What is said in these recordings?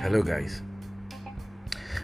Hello, guys.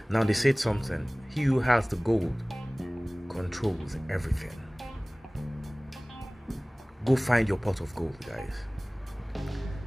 Now, they said something. He who has the gold controls everything. Go find your pot of gold, guys.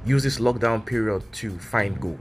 Use this lockdown period to find gold.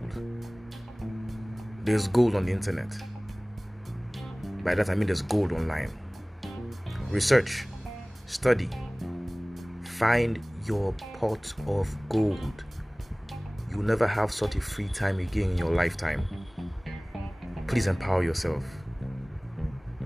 There's gold on the internet. By that I mean there's gold online. Research, study, find your pot of gold. You'll never have such a free time again in your lifetime. Please empower yourself.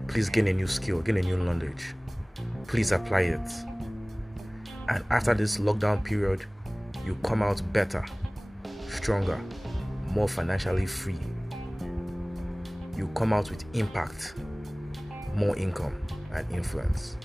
Please gain a new skill, gain a new knowledge. Please apply it. And after this lockdown period, you come out better, stronger, more financially free. You come out with impact, more income, and influence.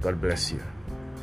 God bless you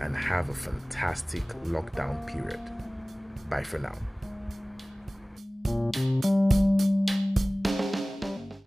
and have a fantastic lockdown period. Bye for now. Thank you.